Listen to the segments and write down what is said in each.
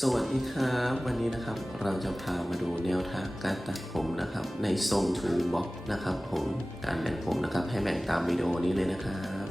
สวัสดีครับ วันนี้นะครับเราจะพามาดูแนวทางการตัดผมนะครับ ในทรงทูบ็อกนะครับผมการแบ่งผมนะครับ ให้แบ่งตามวิดีโอนี้เลยนะครับ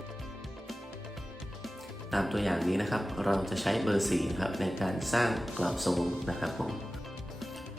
ตามตัวอย่างนี้นะครับ เราจะใช้เบอร์สีครับในการสร้างกรอบทรงนะครับผม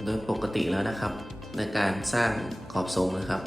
โดยปกติแล้วนะครับ ในการสร้างกรอบทรงนะครับ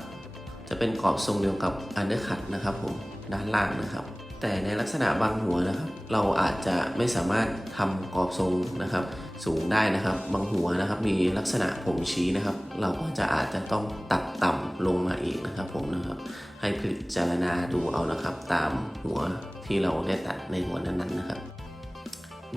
จะเป็นกรอบทรงเดียวกับอันเดอร์คัตนะครับผมด้านล่างนะครับ แต่ในลักษณะบางหัวนะครับ เราอาจจะไม่สามารถทำกรอบทรงนะครับ สูงได้นะครับ บางหัวนะครับมีลักษณะผมชี้นะครับ เราก็จะอาจจะต้องตัดต่ำลงมาอีกนะครับ ผมนะครับ ให้พิจารณาดูเอานะครับ ตามหัวที่เราได้ตัดในหัวนั้นๆนะครับ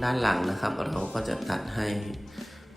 ด้านหลังนะครับเราก็จะตัดให้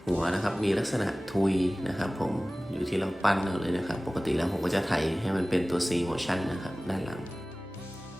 หัวนะครับมีลักษณะทุยนะครับ ผมอยู่ที่เราปั้นเอาเลยนะครับ ปกติแล้วผมก็จะไถให้มันเป็นตัว C motion นะครับ ด้านหลัง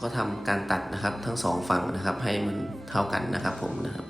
ก็ทำการตัดนะครับทั้งสองฝั่งนะครับ ให้มันเท่ากันนะครับผมนะครับ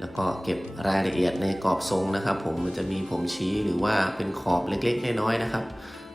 แล้วก็เก็บรายละเอียดในกรอบทรงนะครับ ผมมันจะมีผมชี้หรือว่าเป็นขอบเล็กๆน้อยๆนะครับ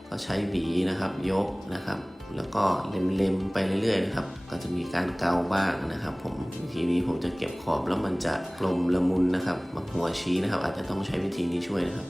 ก็ใช้หวีนะครับยกนะครับ แล้วก็เล็มๆไปเรื่อยๆนะครับ ก็จะมีการเกาบ้างนะครับ ผมวิธีนี้ผมจะเก็บขอบแล้วมันจะกลมละมุนนะครับบาหัวชี้นะครับ อาจจะต้องใช้วิธีนี้ช่วยนะครับ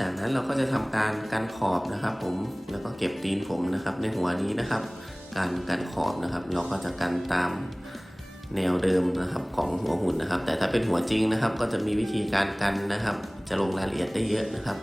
จากนั้นเราก็จะทำการกันขอบนะครับ ผมแล้วก็เก็บตีนผมนะครับในหัวนี้นะครับ การกันขอบนะครับ เราก็จะกันตามแนวเดิมนะครับของหัวหุ่นนะครับ แต่ถ้าเป็นหัวจริงนะครับ ก็จะมีวิธีการกันนะครับ จะลงรายละเอียดได้เยอะนะครับ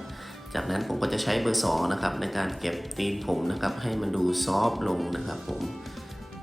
จากนั้นผมก็จะใช้เบอร์สองนะครับในการเก็บตีนผมนะครับ ให้มันดูซอฟต์ลงนะครับ ผม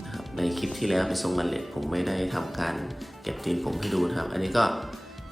นะครับในคลิปที่แล้วเป็นทรงบัลเล็ตผมไม่ได้ทำการเก็บตีนผมให้ดูนะครับ อันนี้ก็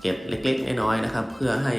เก็บเล็กๆน้อยๆนะครับ เพื่อให้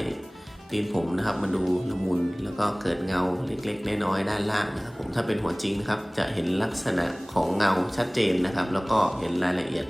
ตีนผมนะครับมันดูละมุนแล้วก็เกิดเงาเล็กๆ น้อยๆด้านล่างนะครับผมถ้าเป็นหัวจริงนะครับจะเห็นลักษณะของเงาชัดเจนนะครับ แล้วก็เห็นรายละเอียด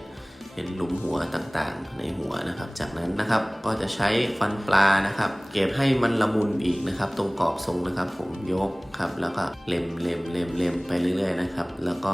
เห็นหลุมหัวต่างๆ ในหัวนะครับ จากนั้นนะครับก็จะใช้ฟันปลานะครับ เก็บให้มันละมุนอีกนะครับ ตรงกรอบทรงนะครับ ผมยกครับแล้วก็เล็มเล็มเล็มเล็มไปเรื่อยๆนะครับ แล้วก็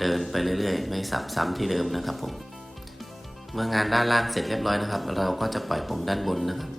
เดินไปเรื่อยๆ ไม่สับซ้ำที่เดิมนะครับผมเมื่องานด้านล่างเสร็จเรียบร้อยนะครับ เราก็จะปล่อยผมด้านบนนะครับ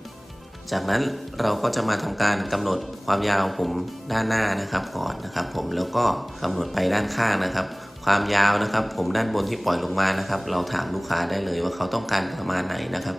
จากนั้นเราก็จะมาทำการกำหนดความยาวผมด้านหน้านะครับก่อนนะครับ ผมแล้วก็กำหนดไปด้านข้างนะครับ ความยาวนะครับ ผมด้านบนที่ปล่อยลงมานะครับ เราถามลูกค้าได้เลยว่าเขาต้องการประมาณไหนนะครับ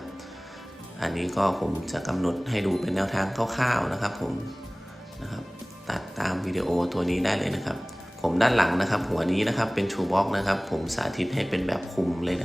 อันนี้ก็ผมจะกำหนดให้ดูเป็นแนวทางคร่าวๆนะครับ ผมนะครับ ตัดตามวิดีโอตัวนี้ได้เลยนะครับ ผมด้านหลังนะครับ หัวนี้นะครับเป็นชูบ็อกนะครับ ผมสาธิตให้เป็นแบบคุมเลยนะ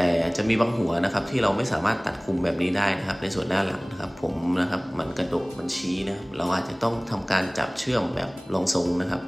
แต่จะมีบางหัวนะครับที่เราไม่สามารถตัดคุมแบบนี้ได้นะครับ ในส่วนด้านหลังนะครับ ผมนะครับมันกระดกมันชี้นะครับเราอาจจะต้องทำการจับเชื่อมแบบรองทรงนะครับ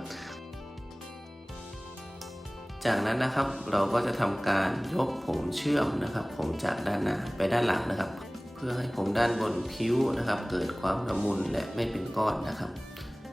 จากนั้นนะครับเราก็จะทำการยกผมเชื่อมนะครับ ผมจากด้านหน้าไปด้านหลังนะครับ เพื่อให้ผมด้านบนคิ้วนะครับ เกิดความละมุนและไม่เป็นก้อนนะครับ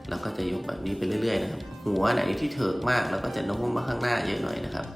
เราก็จะยกแบบนี้ไปเรื่อยๆนะครับหัวไหนที่เถิกมากเราก็จะโน้มมาข้างหน้าเยอะหน่อยนะครับ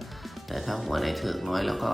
แต่ถ้าหัวไหนเถิกน้อยเราก็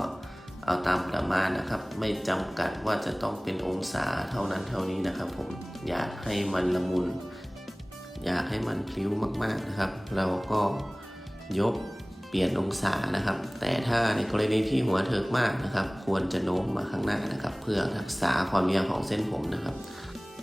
เอาตามประมาณนะครับ ไม่จำกัดว่าจะต้องเป็นองศาเท่านั้นเท่านี้นะครับ ผมอยากให้มันละมุน อยากให้มันพลิ้วมากๆนะครับ เราก็ยกเปลี่ยนองศานะครับ แต่ถ้าในกรณีที่หัวเถิกมากนะครับ ควรจะโน้มมาข้างหน้านะครับ เพื่อรักษาความยาวของเส้นผมนะครับ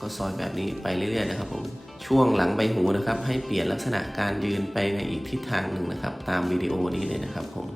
ก็ซอยแบบนี้ไปเรื่อยๆนะครับผมช่วงหลังใบหูนะครับ ให้เปลี่ยนลักษณะการยืนไปในอีกทิศทางหนึ่งนะครับ ตามวิดีโอนี้เลยนะครับผม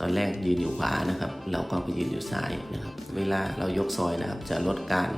ตอนแรกยืนอยู่ขวานะครับ เราก็ไปยืนอยู่ซ้ายนะครับ เวลาเรายกซอยนะครับ จะลดการ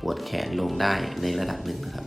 ปวดแขนลงได้ในระดับหนึ่งนะครับ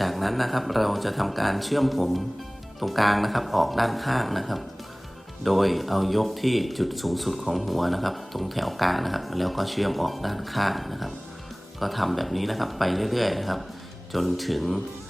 จากนั้นนะครับเราจะทำการเชื่อมผมตรงกลางนะครับ ออกด้านข้างนะครับ โดยเอายกที่จุดสูงสุดของหัวนะครับ ตรงแถวกลางนะครับ แล้วก็เชื่อมออกด้านข้างนะครับ ก็ทำแบบนี้นะครับไปเรื่อยๆนะครับ จนถึง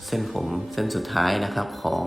เส้นผมเส้นสุดท้ายนะครับของ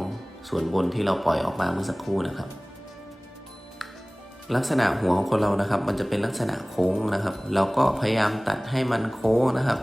ส่วนบนที่เราปล่อยออกมาเมื่อสักครู่นะครับ ลักษณะหัวของคนเรานะครับ มันจะเป็นลักษณะโค้งนะครับ เราก็พยายามตัดให้มันโค้งนะครับ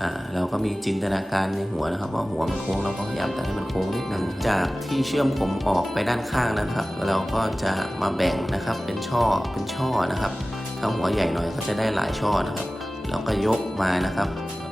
อ่าเราก็มีจินตนาการในหัวนะครับ ว่าหัวมันโค้งเราก็พยายามตัดให้มันโค้งนิดนึงจากที่เชื่อมผมออกไปด้านข้างนะครับ เราก็จะมาแบ่งนะครับเป็นช่อเป็นช่อนะครับ ถ้าหัวใหญ่หน่อยก็จะได้หลายช่อนะครับเราก็ยกมานะครับ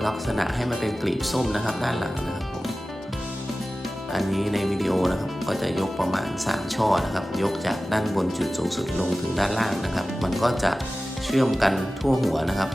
ลักษณะให้มันเป็นกลีบส้มนะครับ ด้านหลังนะครับ อันนี้ในวิดีโอนะครับ ก็จะยกประมาณ 3 ช่อนะครับ ยกจากด้านบนจุดสูงสุดลงถึงด้านล่างนะครับ มันก็จะเชื่อมกันทั่วหัวนะครับ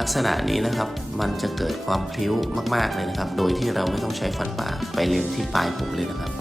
ลักษณะนี้นะครับมันจะเกิดความพลิ้วมากๆเลยนะครับ โดยที่เราไม่ต้องใช้ฟันปลาไปเล็มที่ปลายผมเลยนะครับ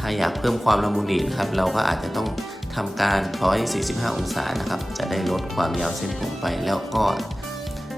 ถ้าอยากเพิ่มความละมุนอีกนะครับ เราก็อาจจะต้องทำการพอย 45 องศานะครับ จะได้ลดความยาวเส้นผมไปแล้วก็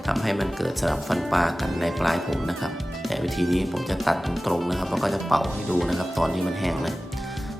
ทำให้มันเกิดสลับฟันปลากันในปลายผมนะครับ แต่วิธีนี้ผมจะตัดตรงๆนะครับแล้วก็จะเป่าให้ดูนะครับ ตอนนี้มันแห้งเลย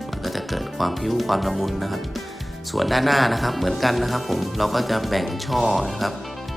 มันก็จะเกิดความพิ้วความละมุนนะครับ ส่วนด้านหน้านะครับเหมือนกันนะครับ ผมเราก็จะแบ่งช่อนะครับ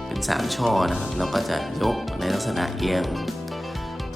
เป็น 3 ช่อนะครับ เราก็จะยกในลักษณะเอียง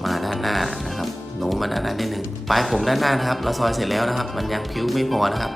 มาด้านหน้านะครับโน้มมาด้านหน้านิดหนึ่งปลายผมด้านหน้านะครับ เราซอยเสร็จแล้วนะครับ มันยังพิ้วไม่พอนะครับ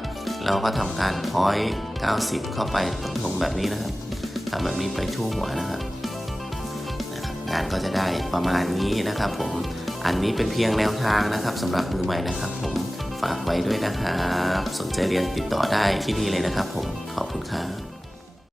เราก็ทำการพอย 90 เข้าไปตรงๆแบบนี้นะครับทำแบบนี้ไปทั่วหัวนะครับ นะครับงานก็จะได้ประมาณนี้นะครับ ผมอันนี้เป็นเพียงแนวทางนะครับสำหรับมือใหม่นะครับ ผมฝากไว้ด้วยนะครับ สนใจเรียนติดต่อได้ที่นี่เลยนะครับ ผมขอบคุณครับ